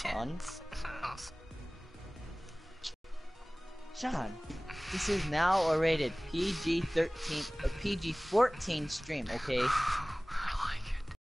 Sean? Sean, this is now a rated PG-13, a PG-14 stream, okay? I like it.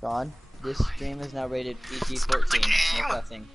Sean, this stream is now rated PG-14. No cussing.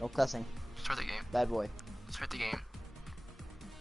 No cussing. Start the game. Bad boy. Start the game.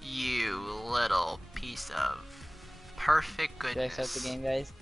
You little piece of perfect goodness. Should I start the game, guys?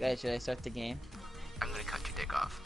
Guys, should I start the game? I'm gonna cut your dick off.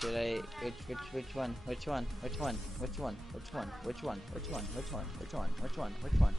Should, I? Which which which one? Which one? Which one? Which one? Which one? Which one? Which one? Which one? Which one? Which one? Which one?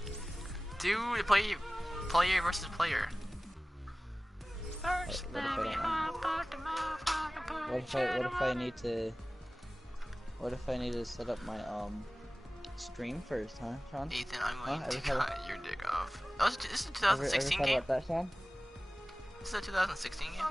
Dude, play player versus player. What, what if I don't? What if I? What if I need to? What if I need to set up my um stream first, huh, Sean? Ethan, I'm going Huh? to cut your dick off. Oh, this this is a Ever, ever 2016 game. that, Sean? This is a 2016 game.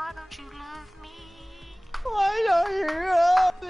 Why don't you love me? Why don't you love me?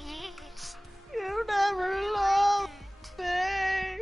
Please. You never loved me.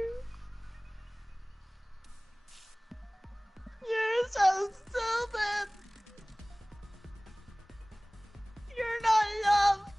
You're so stupid. You're not loved.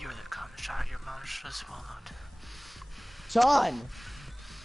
You're the cum shot your mom should have swallowed. Sean,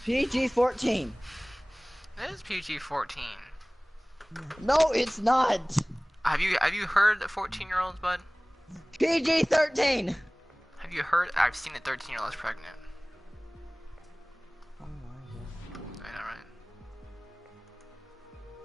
PG-14. This is PG-14. No, it's not. Have you have you heard the 14 year olds, bud? PG-13. Have you heard? I've seen a 13 year old pregnant. I know, right?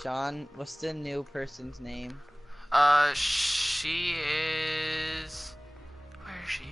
John, what's the new person's name? Uh, she is. Where is she?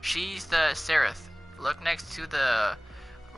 She's the Seraph. Look next to the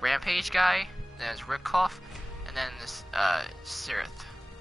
Rampage guy. There's Ripkoff, and then this uh Seraph.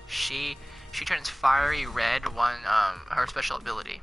She she turns fiery red one um her special ability.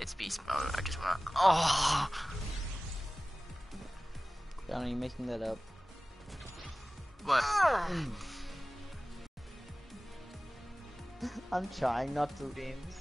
It's beast mode. I just wanna. Oh. Are you making that up? What? I'm trying not to games,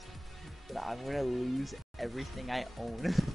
but I'm gonna lose everything I own.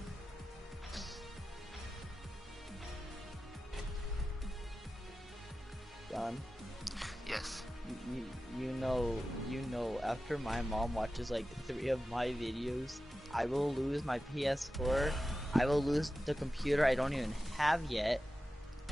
after my mom watches like three of my videos, I will lose my PS4. I will lose the computer I don't even have yet,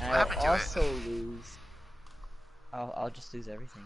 and What I will to it? also lose. I'll I'll just lose everything.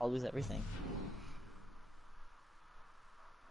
I'll lose everything.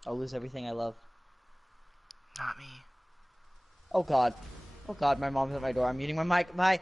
I'll lose everything I love. Not me. Oh god. Oh god, my mom's at my door. I'm muting my mic. Bye.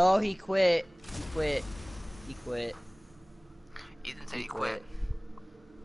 No, he quit. He quit. He quit. Ethan said he quit.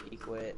He quit.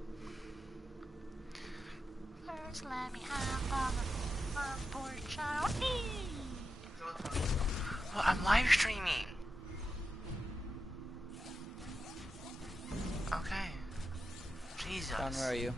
First, let me have on the front porch. I don't need. Well, I'm live streaming. Okay. Jesus. John, where are you?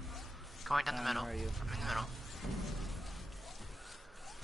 Going down the middle. where are you? I'm in the middle.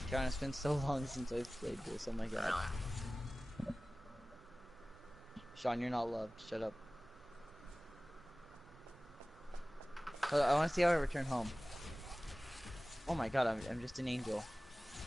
John, it's been so long since I've played this. Oh my god. Really. Sean, you're not loved. Shut up. Hold I want to see how I return home. Oh my god, I'm, I'm just an angel.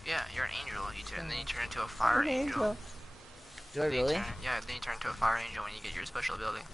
Yeah, you're an angel. You turn, and then you turn into a fire An angel. Do I really? turn- yeah, then you turn into a fire angel when you get your special ability.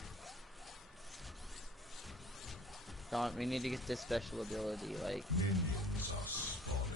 John, we need to get this special ability. Like, Minions are spawning.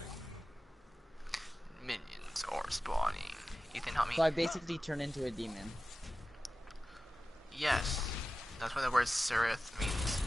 Minions are spawning. Ethan, help me. So I basically turn into a demon. Yes. That's what the word Seraph means.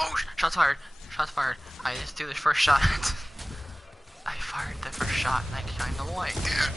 Oh, sh- shots fired. Shots fired. I just do the first shot. I fired the first shot and I kind of like it.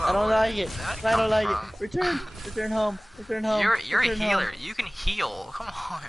I don't like it. I don't like from? it. Return. Return home. Return home. You're you're a Return home. healer. You can heal. Come on.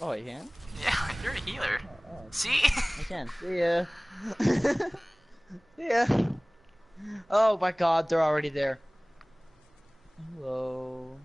Oh, I can. Yeah, you're a healer. Oh, oh, See? I can. See ya. See ya. Oh my God, they're already there. Hello.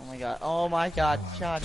Oh my God. Oh my God. Shot.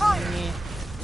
Yeah,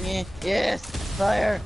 yeah, Yes. Fire.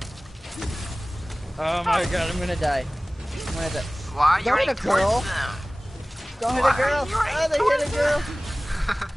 Oh my God. I'm gonna die. I'm gonna die. Why are you Don't hit a girl. them? Don't hit Why a girl. you running Oh, they hit a girl.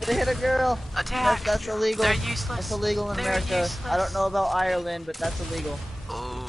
They hit a girl. Attack! That's, that's illegal. They're useless. That's illegal in They're America. useless. I don't know about Ireland, but that's illegal. Oh.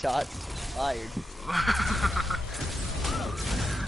Shots fired.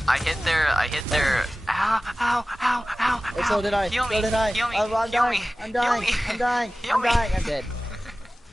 I hit their, I hit their, ow, ow, ow, ow, ow. so did I. Heal me, oh, so did I. heal me, I'm, I'm heal dying. me, I'm dying. me, I'm dying. heal I'm me. dying. I'm dead.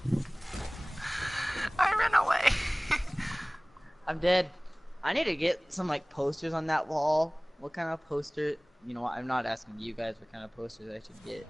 I ran away. I'm dead. I need to get some like posters on that wall. What kind of poster? You know what? I'm not asking you guys what kind of posters I should get.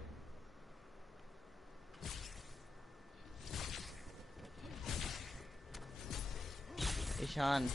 Sean,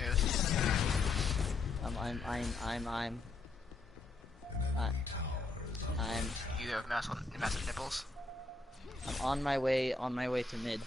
yes. Um, I'm I'm I'm I'm I'm I- I'm You have massive, massive nipples. I'm on my way on my way to mid.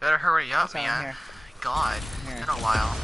Better hurry up, That's why I'm man. God, Here. it's been a while.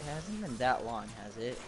It hasn't been that long, has it?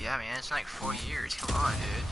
Yeah, man, it's like four years. Come on, dude.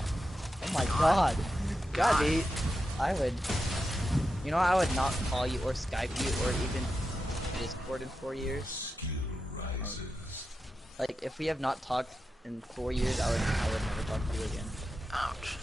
Oh my God. god. God, dude. I would. You know, I would not call you or Skype you or even Discord in four years. Like, like, if we have not talked in four years, I would, I would never talk to you again. Ouch.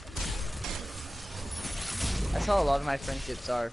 That's how a lot of my friendships are.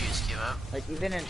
You just give up. Like, even in,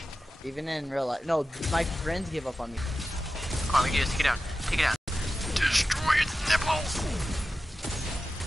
even in real life. No, my friends give up on me. Come on, we can just take it down. Take it down. Destroy its nipples!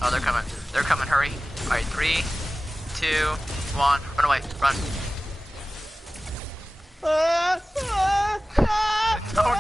Oh, they're coming. They're coming. Hurry. Alright, three, two, one. Run away. Run. You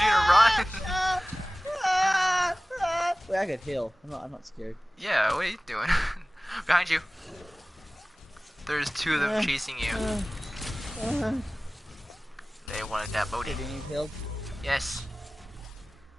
to run. Wait, I could heal. I'm not, I'm not scared. Yeah, what are you doing? Behind you. There's two of them Uh, chasing you. Uh, uh. They wanted that booty. do you need healed? Yes,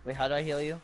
Wait, how do I heal you?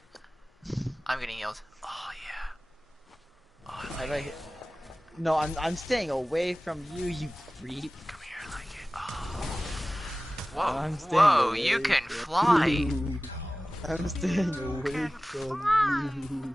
I'm getting healed. Oh yeah. Oh, I How like do I it. No, I'm I'm staying away from you, you creep. Whoa, whoa, you can fly. I'm staying away from fly. you.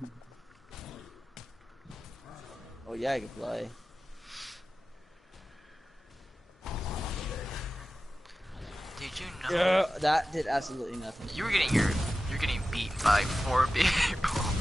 Oh yeah, I can fly. Did you know? Yeah, that did absolutely nothing. You were getting your, you're getting beat by four people.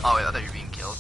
Oh wait, I thought you were being killed.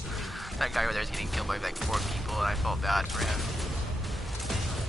That guy over there is getting killed by like four people, and I felt bad for him.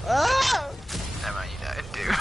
Ah! Never mind, you died too.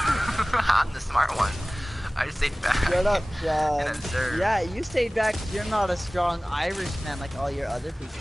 I'm the smart one. I just stayed back. Shut up. Yeah, you stayed back. you're not a strong Irishman like all your other people.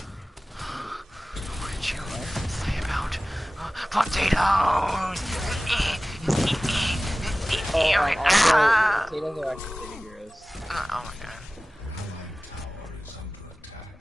What did you say about uh, potatoes? Oh, um, also, potatoes are actually pretty gross. Uh, oh my god.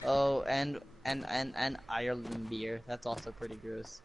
Oh, and and and and Ireland beer. That's also pretty gross.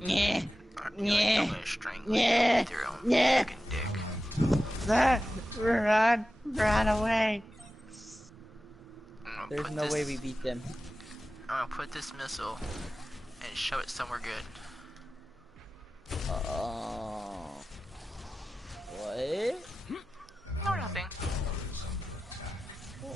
Yeah. Aren't you, Yeah. gonna strangle Yeah. you with Yeah. fucking dick? Ah, run, run away. There's no this, way we beat them. I'm gonna put this missile and shove it somewhere good. Oh. What? No, nothing.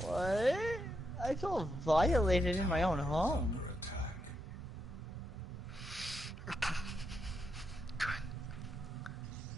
What? I feel violated in my own home.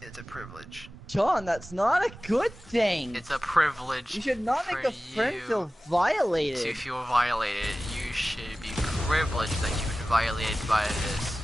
It's a privilege. John, that's not a good thing. It's a privilege. you should not make a friend feel violated. to feel violated. You should be privileged that you've been violated by this.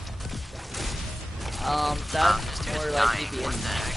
Um, Um, that'd more dying. likely be What a heck?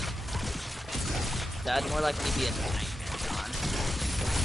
that'd more likely be a nightmare, John.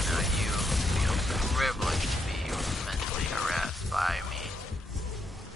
No, you feel privileged to be mentally harassed by me.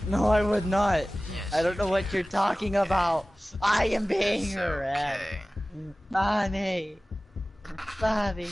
No, I would not. Yes. I don't know what you're talking about. I am being It's harassed. okay. Mommy. Bobby.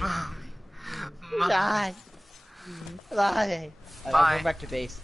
Mommy. Mommy. John. Bobby. I'm Bye. going back to base.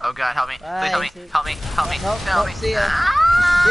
Oh god, help me. Bye, Please help me. see- Help me. Help me. Nope, help nope, me. see ya. Ah!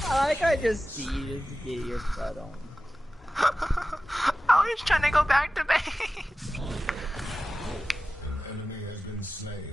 I like I just see you just get your butt on. I was trying to go back to base. enemy has been slain.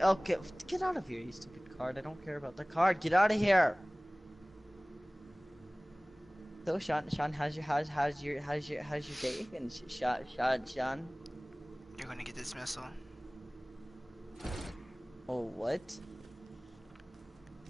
Okay, get out of here, you stupid card. I don't care about the card. Get out of here. So Sean, Sean, how's your how's how's your how's your how's your day? Sh- Sean, Sean, Sean. You're gonna get dismissal. Oh what?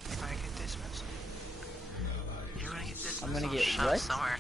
You're gonna get dismissal. You're gonna get dismissal. I'm gonna get what? Somewhere.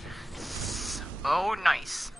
Oh, nice.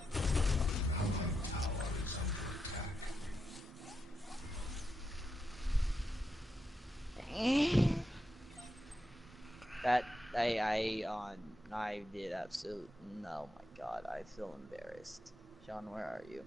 That I I on I did absolute no my god I feel embarrassed. Sean, where are you?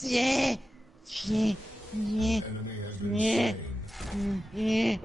Yeah, yeah, yeah, Enemy has been Yeah. yeah.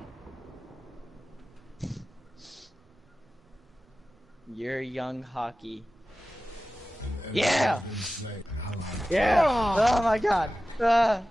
You're young hockey. Yeah. has been slain. An ally Yeah. Oh my god. Ah,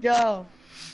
go.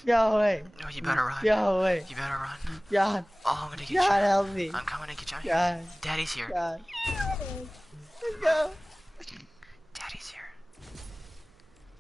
Away. No, oh, you better run. Away. You better run. God. Oh, I'm gonna get God you. help me. I'm coming to get you. God. Daddy's here. God. Go. Daddy's here.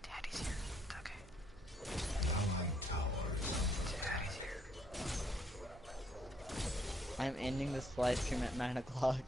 Daddy's here. It's okay. Daddy's here. I'm ending this live stream at 9 o'clock.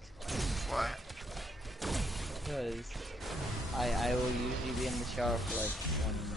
What? Because I, I will usually be in the shower for like 20 minutes.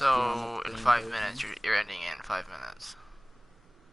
So, in five minutes, you're, you're ending it in five minutes.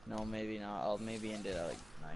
No, maybe not. I'll maybe end it at like 9,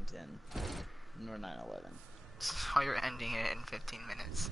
10. Or 9, 11. So, oh, you're ending it in 15 minutes.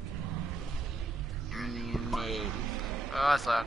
You're ending it. Mm, maybe. Oh, that's loud.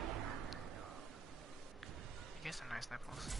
You get some nice nipples.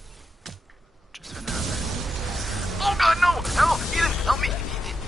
Just now Oh god, no! No! Ethan, help me! Ethan,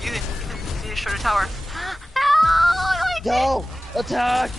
Ethan, Ethan, you need to show the tower. Help! Go! Attack!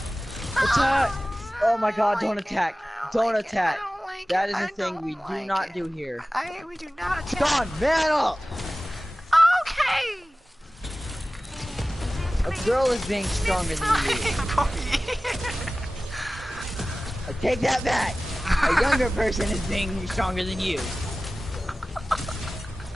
Attack! Oh my god, don't attack. Don't attack. That is a thing we do not do here. I, we do not attack. John, man up! Okay! A girl is being stronger than you. I take that back. A younger person is being stronger than you.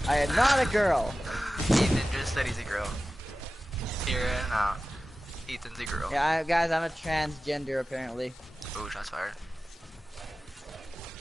I am not a girl. Ethan just said he's a girl. Here and now. Ethan's a girl. Yeah, I, guys, I'm a transgender apparently. Ooh, shots fired.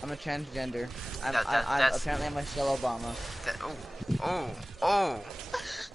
I'm a transgender. I'm, That- that- I, I'm apparently I'm Michelle Obama. That, oh, oh, oh.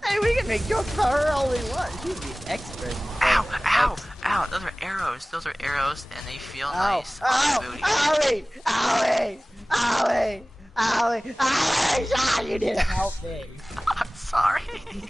Hey, we can make jokes about her all we want. She's the expert. Ow, ow, Ex- ow. Those are arrows. Those are arrows, and they feel Ow! nice on Ow! the booty. Owie! Owie! Owie! Owie! Owie! Sean, you didn't help me. I'm sorry.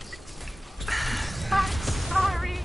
I'm sorry.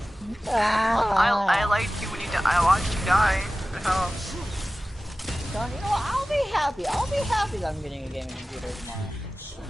I, I Ah. liked you when you di- I watched you die. Oh. You know what? I'll be happy. I'll be happy that I'm getting a gaming computer tomorrow.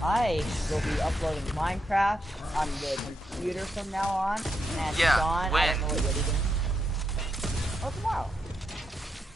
I will be uploading Minecraft on the computer from now on. And Yeah, I when? don't know what you'll be doing. Oh, tomorrow.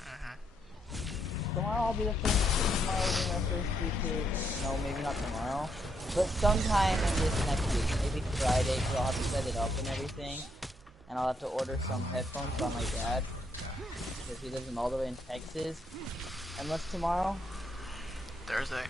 Mhm. Tomorrow I'll be the first. Tomorrow will be my first YouTube. No, maybe not tomorrow. But sometime in this next week, maybe Friday, so I'll have to set it up and everything. And I'll have to order some headphones by my dad. Because he lives in all the way in Texas. Unless tomorrow? Thursday.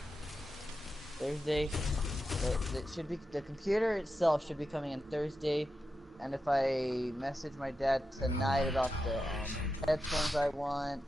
Thursday. The, it should be the computer itself should be coming in Thursday. And if I message my dad tonight about the um, headphones I want,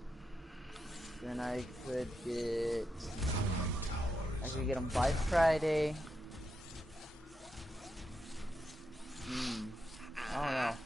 then I could get. I could get them by Friday. Hmm. I don't know.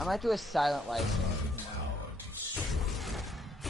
I might do a silent life.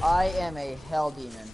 I am a hell demon.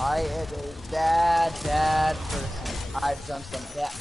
I am a bad, bad person. I've done some bad.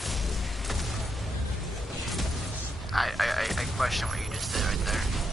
I, I, I- question what you just did right there.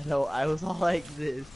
I know, I was all like this.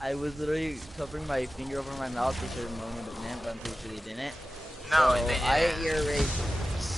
I was literally covering my finger over my mouth to show the moment it meant, but I'm pretty sure they didn't. No, so they I didn't. ear raped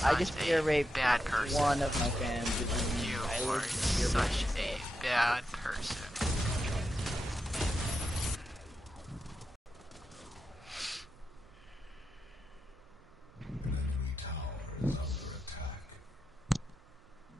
I just a ear raped bad person. one of my fans. which is You I are such a bad person. An enemy tower is under attack.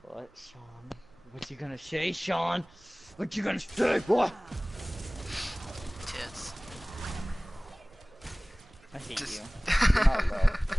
What, Sean? What you gonna say, Sean? What you gonna say, boy? Tits. I hate Just. you. You're not loved.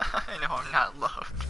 I know I'm not loved.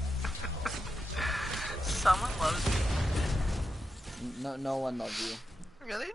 Someone loves me. No, no one loves you. Yeah, they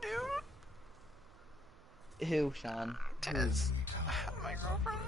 do. Who, Sean? Tits. Enemy tower My girlfriend.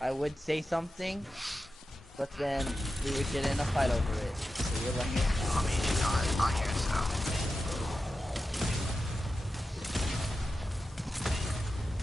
I would say something, but then we would get in a fight over it. So you're letting me. I mean, she's not on here, so.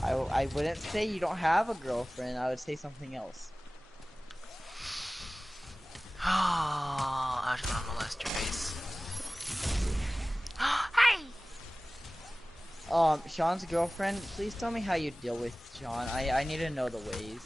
I, I wouldn't say you don't have a girlfriend. I would say something else. Oh, I just want to molest your face. hey! Um, Sean's girlfriend. Please tell me how you deal with Sean. I I need to know the ways.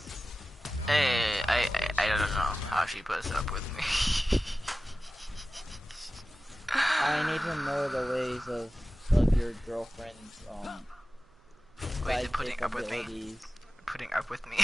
Hey, I, I, I don't know how she puts up with me. I need to know the ways of of your girlfriend's um. Wait, the sidekick putting up with me. Putting up with me.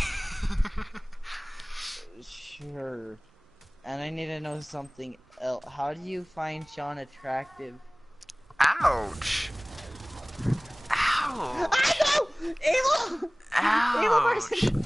Sure. And I need to know something else. How do you find Sean attractive? Ouch! Ouch! I know! Evil! Evil Ouch! person!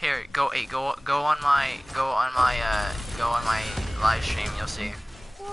Here, go, hey, go, go on my, go on my, uh, go on my live stream. You'll see.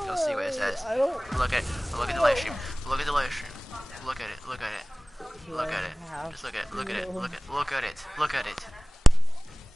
You'll see what it says. Look at, look at the live stream. Look at the live stream. Look at it. Look at it. Look at it. Just look at, look at it. Look at, look at it. Look at it.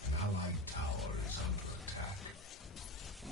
An allied tower is under attack.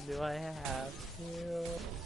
Do I have to?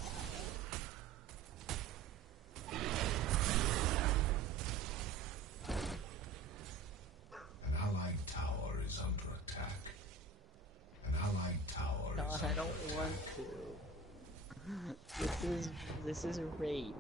This is this is rape.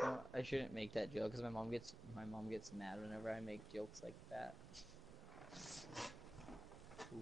No, I shouldn't make that joke because my mom gets my mom gets mad whenever I make jokes like that.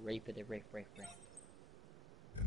Rape it, rape, rape, rape. An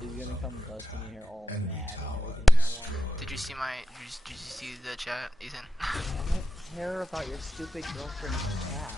Dude, you're gonna come busting in here all Enemy mad and tower everything. I want- destroyed. Did you see my, did you, did you see the chat, Ethan? I don't care about your stupid girlfriend's cat.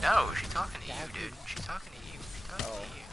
No, she's talking to you, dude. She's talking to you. She's talking Oh. to you.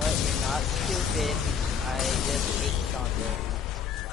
You know what? You're not stupid. I just hate Chandra.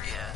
Yes.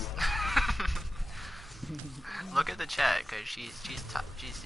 Look at the chat, cause she's she's top, she's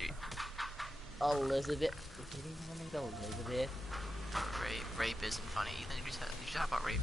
oh, Elizabeth. Did you even make Elizabeth? rape. Rape isn't funny. Ethan, you should talk, you should talk about rape.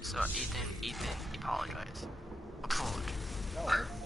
So Ethan, Ethan, apologize. Apologize. No.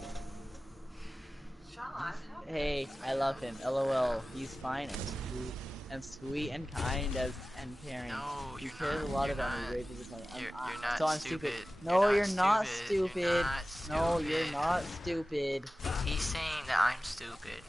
Hey, I love him. LOL. He's fine and sweet and sweet and kind as and caring. No, he cares not. a lot about not. me. Rape is fun- I'm- You're, you're not so I'm stupid. No, you're, not stupid. stupid. Not No, you're not stupid. He's saying that I'm stupid,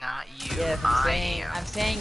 not you. Yes, I'm I saying. am. I'm saying.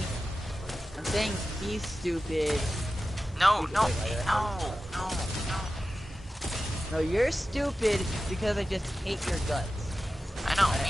I'm saying he's stupid. No, no, can wait, wait, no, no, no. No, you're stupid because I just hate your guts.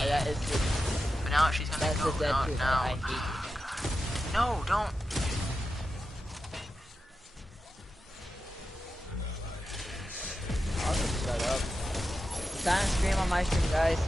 I know. I, I, that is just, But now she's gonna That's go. the dead no, no. I- hate No, don't. I'll just shut up. Silent stream on my stream, guys.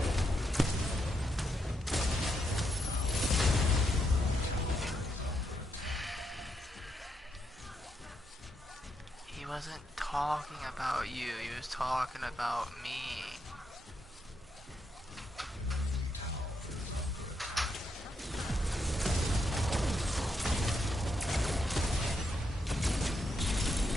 He wasn't talking about you. He was talking about me.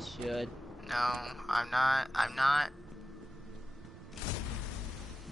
Should. No, I'm not. I'm not.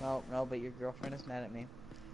No, no, but your girlfriend is mad at me.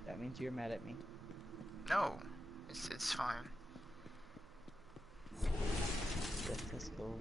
That means you're mad at me. No, it's it's fine. Just this gold.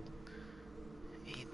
Ethan.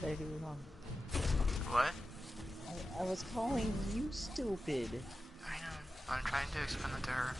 What did I do wrong? What? I, I was calling you stupid. I'm trying to explain it to her.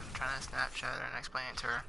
I'm trying to Snapchat her and explain it to her.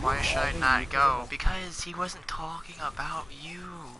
Why should I not go? Because he wasn't talking about you.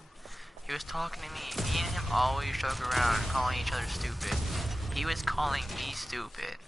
He was talking to me. Me and him always joke around, calling each other stupid. He was calling me stupid.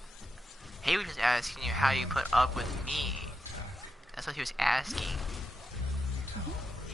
He was just asking you how you put up with me. That's what he was asking.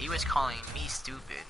He was calling me stupid.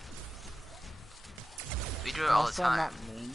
We do it all the also, I'm time. not mean.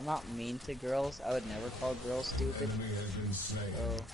I'm not mean to girls. I would never call girls stupid. Enemy has been slain. So,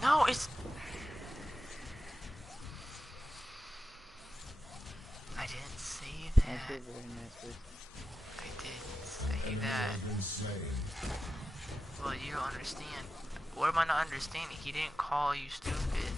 No, it's. I didn't say thank you that. very much. for- I didn't say that. has been slain. Well, you don't understand. What am I not understanding? He didn't call you stupid.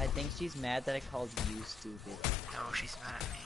I think she's mad that I called you stupid. No, she's mad at me.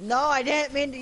No, I didn't mean to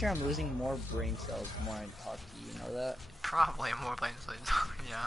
sure I'm losing more brain cells the more I talk to you. Know that? Probably more brain cells, yeah.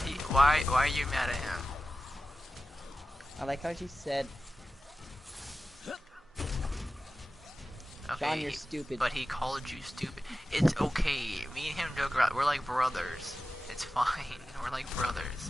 He, why? Why are you mad at him? I like how she said, Okay. "John, you're stupid." but he called you stupid. It's okay. Me and him joke around. We're like brothers. It's fine. We're like brothers.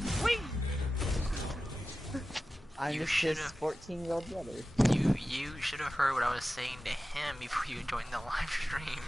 I'm you just his 14 year old brother. You you should have heard what I was saying to him before you joined the live stream.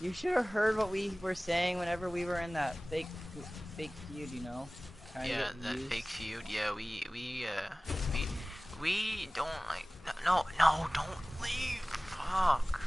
You should have heard what we were saying whenever we were in that fake, fake feud. You know? Yeah, that views. fake feud. Yeah, we we uh we we don't like no no don't leave. Fuck.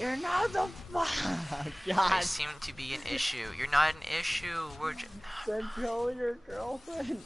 You're not the fuck. God, seem to be an issue. You're not an issue. We're just control your girlfriend.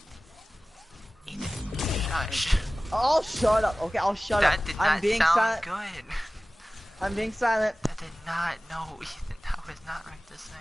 Shush. Oh, shut up. Okay, I'll shut that up. did I'm being sound silent. good. I'm being silent. That did not. No, Ethan. That was not right to say.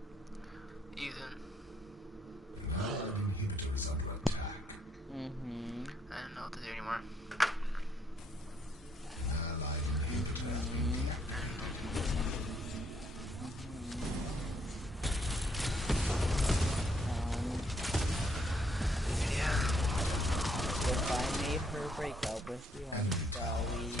Break out with you on shall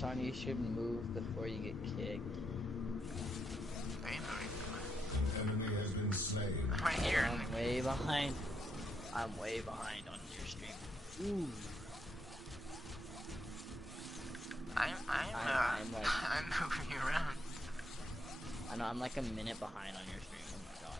Tony, you should move before you get kicked. Wait, wait, Enemy has been slain. I'm right here. I'm way behind. I'm way behind on your stream. Ooh. I'm, I'm, I'm- uh, I'm like- I'm moving you around. I know I'm like a minute behind on your stream. Oh my god.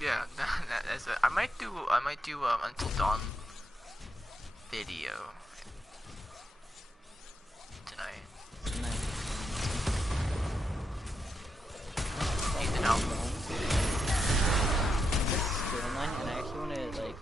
Yeah, that, that, that's it. I might do, I might do, um, Until Dawn video Ethan, help. This is storyline, and I actually want to like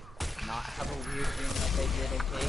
not have a weird dream like I did. Okay,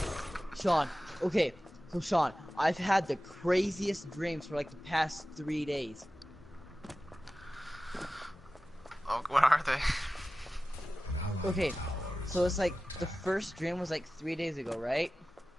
Sean. Okay, so Sean, I've had the craziest dreams for like the past three days. Oh, what are they? Okay, so it's like the first dream was like three days ago, right?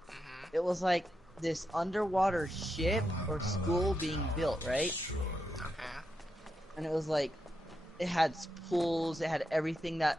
Mm -hmm. It was like this underwater ship or school being built, right? And it was like it had pools, it had everything that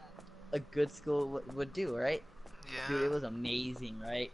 a good school w- would do, right? Yeah. Dude, it was amazing, right?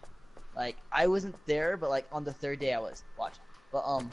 Like I wasn't there, but like on the third day I was. Watch, but um,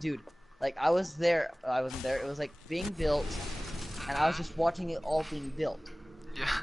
dude, like I was there. I wasn't there. It was like being built, and I was just watching it all being built. Yeah.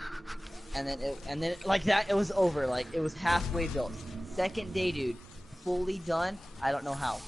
And then it, and then like that, it was over. Like it was halfway built. Second day, dude, fully done. I don't know how,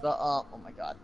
but uh, oh my god.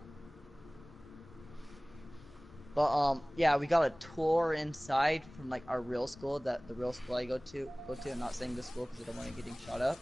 But um, yeah, we got a tour inside from like our real school, that the real school I go to. Go to. I'm not saying the school because I don't want to getting shot up.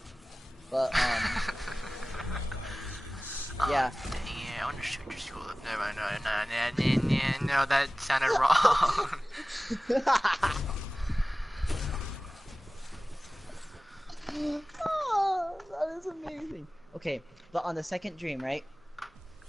But um, Oh, Yeah. I want to shoot your school up. Never mind. No, no, no, no, no, no, that sounded wrong. oh, that is amazing. Okay, but on the second dream, right?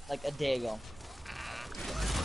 Like a day ago.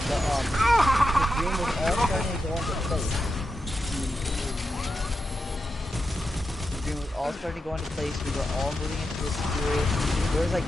The um, the dream was all starting to go into place. The dream was all starting to go into place. We were all moving into the school. There was like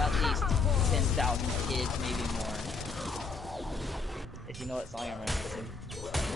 at least ten thousand kids, maybe more. If you know what song I'm referencing.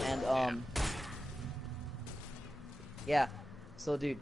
And um, yeah. So, dude,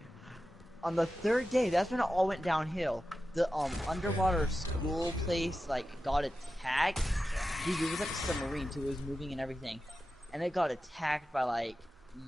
on the third day, that's when it all went downhill. The um underwater school place like got attacked. Dude, it was like a submarine too. It was moving and everything, and it got attacked by like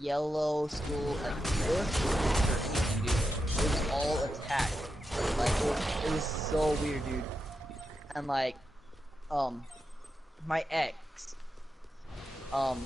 yellow school like it was or anything, dude. It was all attacked. Like it was, it was so weird, dude. And like, um, my ex, um,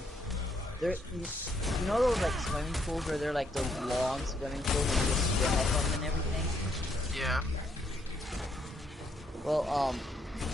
there, you, you know those like swimming pools where they're like the long swimming pools and you just swim up them and everything? yeah. Well, um,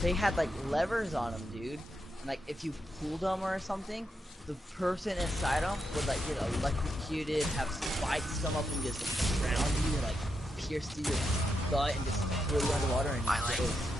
they had like levers on them, dude. And like if you pulled them or something, the person inside them would like get electrocuted, have spikes come up and just drown you, and, like pierce through your gut and just throw you underwater and it was.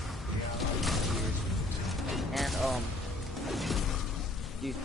And um, dude,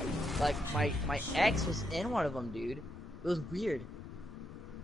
like my my ex was in one of them, dude. It was weird.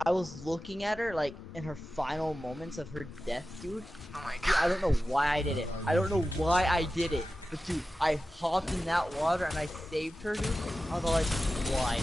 I was looking at her like in her final moments of her death, dude. Oh my Dude, I don't know why I did it. I don't know why I did it. But dude, I hopped in that water and I saved her, dude. I was like, why?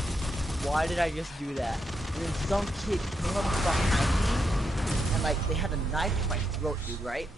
Why did I just do that? And then some kid came up behind me and like they had a knife in my throat, dude, right?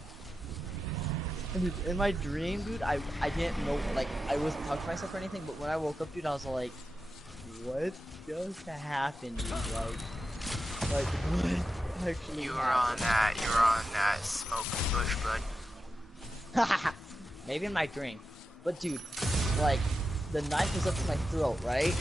And dude, in my dream, dude, I I didn't know like I wasn't talking to myself or anything, but when I woke up, dude, I was like, what just happened, dude? Like, like what actually You were on that, you were on that smoke bush, bud. Maybe in my dream. But dude, like, the knife was up to my throat, right?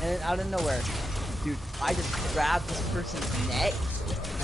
And then out of nowhere, dude, I just grabbed this person's neck.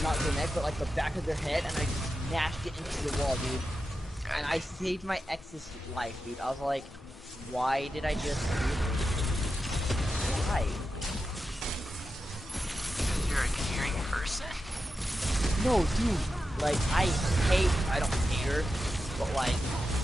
Not their neck, but like the back of their head, and I just smashed it into the wall, dude. And I saved my ex's life, dude. I was like, why did I just No, dude. Like, I hate, I don't hate her, but like,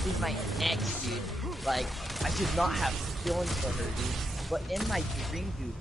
she's my ex, dude. Like, I should not have feelings for her, dude. But in my dream, dude,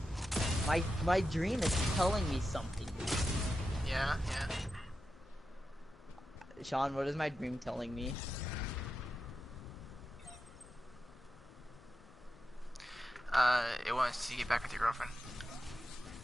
my my dream is telling me something. Dude. Yeah, yeah. Sean, what is my dream telling me? Uh, it wants to get back with your girlfriend.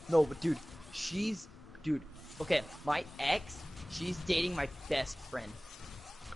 No, but dude, she's, dude. Okay, my ex, she's dating my best friend.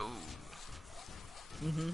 Ooh. Mm-hmm.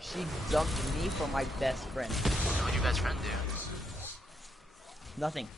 She dumped me for my best friend. What would your best friend do? Nothing.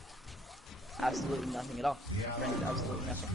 Absolutely nothing at all. My friend did absolutely nothing.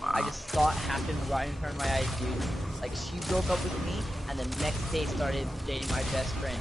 Wow. I just saw it happen right in front of my eyes, dude. Like she broke up with me, and the next day started dating my best friend.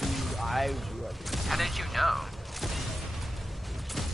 Dude, I would. How did you know?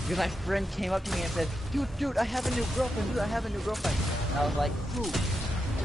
Because my friend came up to me and said, "Dude, dude, I have a new girlfriend. Dude, I have a new girlfriend." And I was like, "Who?"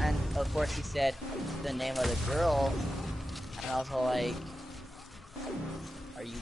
And of course he said the name of the girl, and I was all like, "Are you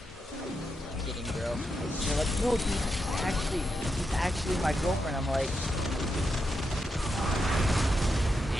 kidding, bro?" And they're like, "No, dude, actually, she's actually my girlfriend." I'm like,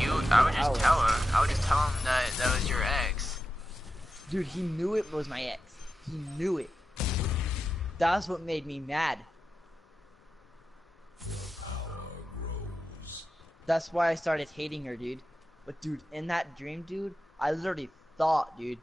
You, I would just tell her. I would just tell him that that was your ex. Dude, he knew it was my ex. He knew it. That's what made me mad. That's why I started hating her, dude. But dude, in that dream, dude, I literally thought, dude.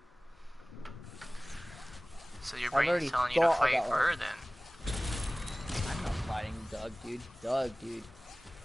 So your brain's telling you to fight for her. then. I'm not fighting Doug, dude. Doug, dude.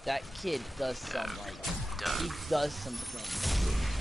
That kid does some like he does some things.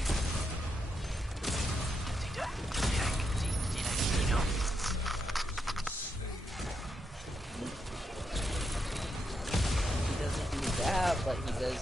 That, but he does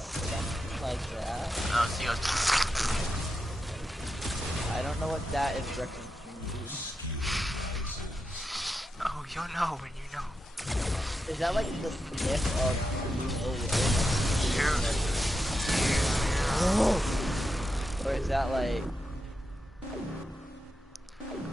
like that. Oh, so he goes. I don't know what that is dude. Oh, you'll know when you know. Is that like the myth of you know. Or is that like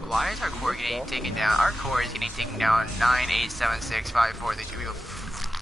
Why is our core getting taken down? Our core is getting taken down. Nine, eight, seven, six, five, four, three, two. We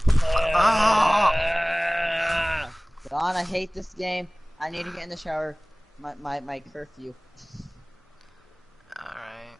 go. Oh! Don, I hate this game. I need to get in the shower. My my, my curfew. All right.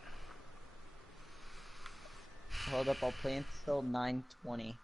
Hold up, I'll play until 9:20.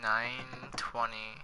Nine twenty.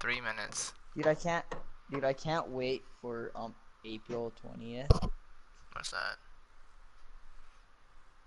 Three minutes. Dude, I can't. Dude, I can't wait for um April 20th. What's that?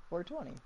420.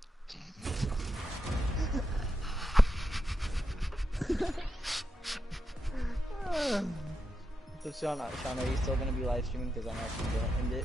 so Sean, uh, Sean, are you still gonna be live streaming? Because I'm actually gonna end it.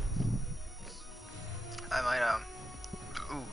I might um. Ooh.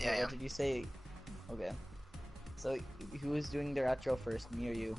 Yeah, What yeah. did you say? Okay. So who is doing the outro first, me or you?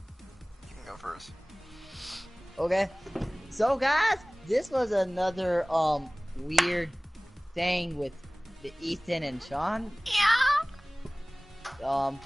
You can go first. Okay. So guys, this was another um weird thing with the Ethan and Sean. Yeah. Um,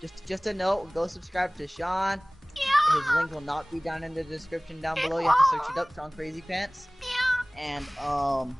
just just a note, go subscribe to Sean. Yeah. His link will not be down in the description down below. You have to search it up, Sean Crazy Pants. Yeah. And um,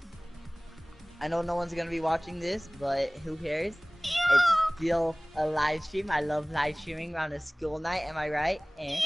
I know no one's gonna be watching this, but who cares? It's still a live stream. I love live streaming on a school night. Am I right? Eh?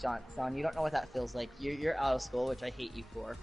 Sean, Sean, you don't know what that feels like. You're you're out of school, which I hate you for.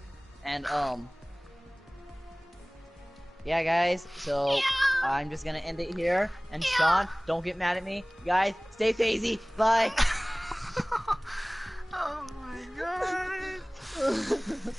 And um, yeah, guys. So I'm just gonna end it here. And Sean, don't get mad at me, guys. Stay phasey. Bye. oh my god.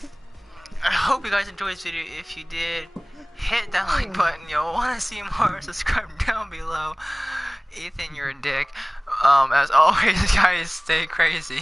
I hope you guys enjoyed this video. If you did, hit that like button. You'll want to see more. Subscribe down below. Ethan, you're a dick. Um, as always, guys, stay crazy.